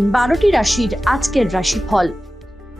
বারোটি রাশির আজকের রাশিফল।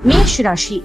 মেষ রাশি।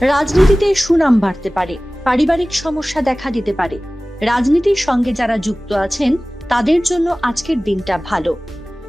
রাজনীতিতে সুনাম বাড়তে পারে, পারিবারিক সমস্যা দেখা দিতে পারে। রাজনীতির সঙ্গে যারা যুক্ত আছেন, তাদের জন্য আজকের দিনটা ভালো।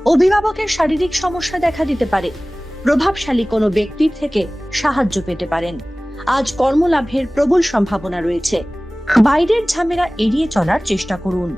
অভিভাবকের শারীরিক সমস্যা দেখা দিতে পারে, প্রভাবশালী কোনো ব্যক্তির থেকে সাহায্য পেতে পারেন। আজ কর্মলাভের প্রবল সম্ভাবনা রয়েছে। বাইরের ঝামেলা এড়িয়ে চলার চেষ্টা করুন।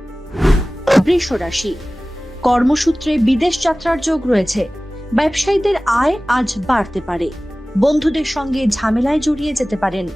বৃষ রাশি। কর্মসূত্রে বিদেশ যাত্রার যোগ রয়েছে ব্যবসায়ীদের আয় আজ বাড়তে পারে। বন্ধুদের সঙ্গে ঝামেলায় জড়িয়ে যেতে পারেন।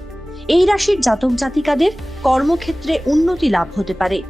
এই রাশির জাতক জাতিকাদের কর্মক্ষেত্রে উন্নতি লাভ হতে পারে।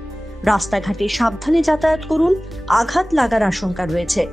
রাস্তাঘাটে সাবধানে যাতায়াত করুন, আঘাত লাগার আশঙ্কা রয়েছে।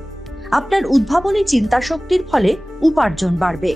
আপনার উদ্ভাবনী চিন্তা শক্তির ফলে উপার্জন বাড়বে।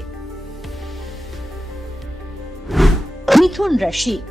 মিথুন রাশি।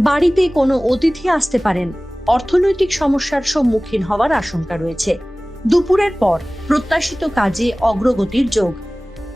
বাড়িতে কোনো অতিথি আসতে পারেন। অর্থনৈতিক সমস্যার সম্মুখীন হওয়ার আশঙ্কা রয়েছে। দুপুরের পর প্রত্যাশিত কাজে অগ্রগতির যোগ।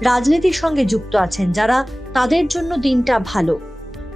রাজনীতির সঙ্গে যুক্ত আছেন যারা, তাদের জন্য দিনটা ভালো।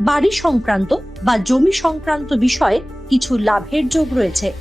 বাড়ি সংক্রান্ত বা জমি সংক্রান্ত বিষয়ে কিছু লাভের যোগ রয়েছে।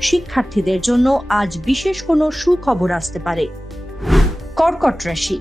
শিক্ষার্থীদের জন্য আজ বিশেষ কোনো সুখবর আসতে পারে। কর্কট রাশি।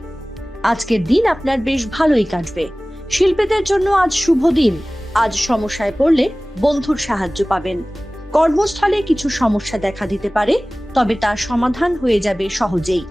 আজকের দিন আপনার বেশ ভালোই কাটবে। শিল্পীদের জন্য আজ শুভ দিন। আজ সমস্যায় পড়লে বন্ধুর সাহায্য পাবেন। কর্মস্থলে কিছু সমস্যা দেখা দিতে পারে। তবে তার সমাধান হয়ে যাবে সহজেই।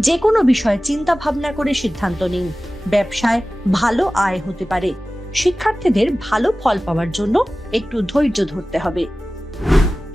যে কোনো বিষয়ে চিন্তা ভাবনা করে সিদ্ধান্ত নিন। ব্যবসায় ভালো আয় হতে পারে। শিক্ষার্থীদের ভালো ফল পাওয়ার জন্য একটু ধৈর্য ধরতে হবে।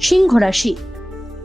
সিংহ রাশি।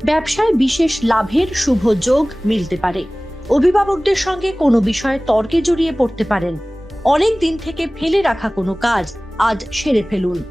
ব্যবসায় বিশেষ লাভের শুভ যোগ মিলতে পারে। অভিভাবকদের সঙ্গে কোনো বিষয়ে তর্কে জড়িয়ে পড়তে পারেন। অনেক দিন থেকে ফেলে রাখা কোনো কাজ আজ সেরে ফেলুন।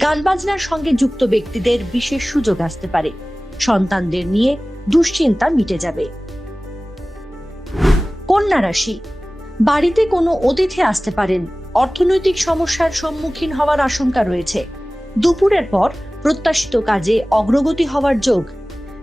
গান বাজনার সঙ্গে যুক্ত ব্যক্তিদের বিশেষ সুযোগ আসতে পারে। সন্তানদের নিয়ে দুশ্চিন্তা মিটে যাবে। কন্যা রাশি, বাড়িতে কোনো অতিথি আসতে পারেন। অর্থনৈতিক সমস্যার সম্মুখীন হওয়ার আশঙ্কা রয়েছে। দুপুরের পর প্রত্যাশিত কাজে অগ্রগতি হওয়ার যোগ।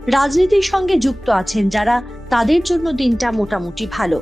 রাজনীতির সঙ্গে যুক্ত আছেন যারা, তাদের জন্য দিনটা মোটামুটি ভালো।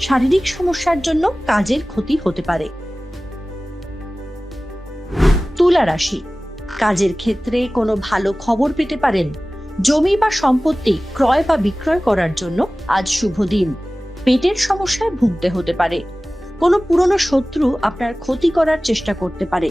শারীরিক সমস্যার জন্য কাজের ক্ষতি হতে পারে। তুলা রাশি, কাজের ক্ষেত্রে কোনো ভালো খবর পেতে পারেন। জমি বা সম্পত্তি ক্রয় বা বিক্রয় করার জন্য আজ শুভ দিন। পেটের সমস্যায় ভুগতে হতে পারে। কোনো পুরনো শত্রু আপনার ক্ষতি করার চেষ্টা করতে পারে।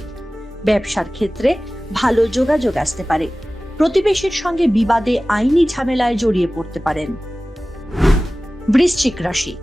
ব্যবসার ক্ষেত্রে ভালো যোগাযোগ আসতে পারে। প্রতিবেশীর সঙ্গে বিবাদে আইনি ঝামেলায় জড়িয়ে পড়তে পারেন। বৃশ্চিক রাশি।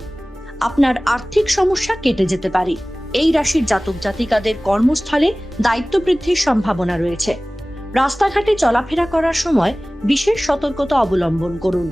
আপনার আর্থিক সমস্যা কেটে যেতে পারে। এই রাশির জাতক জাতিকাদের কর্মস্থলে দায়িত্ব বৃদ্ধির সম্ভাবনা রয়েছে। রাস্তাঘাটে চলাফেরা করার সময় বিশেষ সতর্কতা অবলম্বন করুন।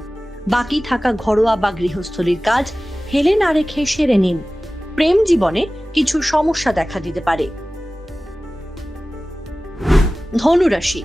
বাকি থাকা ঘরোয়া বা গৃহস্থলীর কাজ ফেলে না রেখে সেরে নিন। প্রেম জীবনে কিছু সমস্যা দেখা দিতে পারে। ধনুরাশি।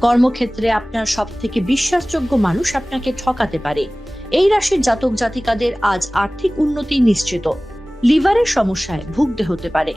কর্মক্ষেত্রে আপনার সব থেকে বিশ্বাসযোগ্য মানুষ আপনাকে ঠকাতে পারে। এই রাশির জাতক জাতিকাদের আজ আর্থিক উন্নতি নিশ্চিত। লিভারের সমস্যায় ভুগতে হতে পারে।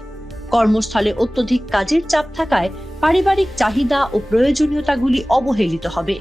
কর্মস্থলে অত্যধিক কাজের চাপ থাকায় পারিবারিক চাহিদা ও প্রয়োজনীয়তাগুলি অবহেলিত হবে।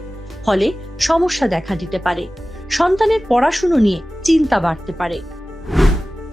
ফলে সমস্যা দেখা দিতে পারে। সন্তানের পড়াশুনো নিয়ে চিন্তা বাড়তে পারে।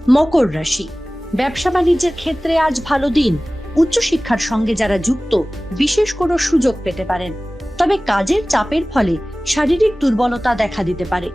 মকর রাশি। ব্যবসা বাণিজ্যের ক্ষেত্রে আজ ভালো দিন। উচ্চশিক্ষার সঙ্গে যারা যুক্ত, বিশেষ কোনো সুযোগ পেতে পারেন। তবে কাজের চাপের ফলে শারীরিক দুর্বলতা দেখা দিতে পারে।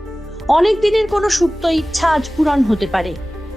অনেক দিনের কোনো সুপ্ত ইচ্ছা আজ পূরণ হতে পারে।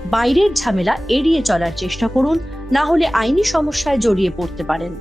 বাইরের ঝামেলা এড়িয়ে চলার চেষ্টা করুন না হলে আইনি সমস্যায় জড়িয়ে পড়তে পারেন।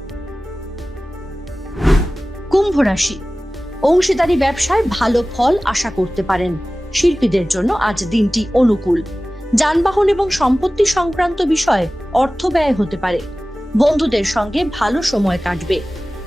কুম্ভ রাশি। অংশীদারি ব্যবসায় ভালো ফল আশা করতে পারেন। শিল্পীদের জন্য আজ দিনটি অনুকূল। যানবাহন এবং সম্পত্তি সংক্রান্ত বিষয়ে অর্থ ব্যয় হতে পারে। বন্ধুদের সঙ্গে ভালো সময় কাটবে।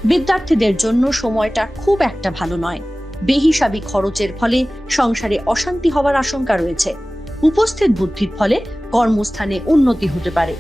বিদ্যার্থীদের জন্য সময়টা খুব একটা ভালো নয়। বেহিসাবি খরচের ফলে সংসারে অশান্তি হওয়ার আশঙ্কা রয়েছে। উপস্থিত বুদ্ধির ফলে কর্মস্থানে উন্নতি হতে পারে।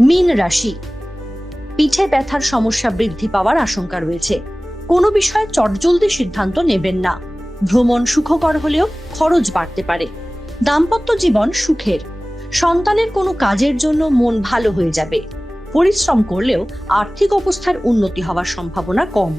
মীন রাশি। পিঠে ব্যথার সমস্যা বৃদ্ধি পাওয়ার আশঙ্কা রয়েছে। কোনো বিষয়ে চটজলদি সিদ্ধান্ত নেবেন না। ভ্রমণ সুখকর হলেও খরচ বাড়তে পারে। দাম্পত্য জীবন সুখের। সন্তানের কোনো কাজের জন্য মন ভালো হয়ে যাবে। পরিশ্রম করলেও আর্থিক অবস্থার উন্নতি হওয়ার সম্ভাবনা কম।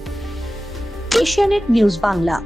এশিয়ানেট নিউজ বাংলা।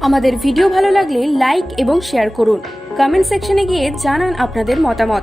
আমাদের ভিডিও ভালো লাগলে লাইক এবং শেয়ার করুন। কমেন্ট সেকশনে গিয়ে জানান আপনাদের মতামত।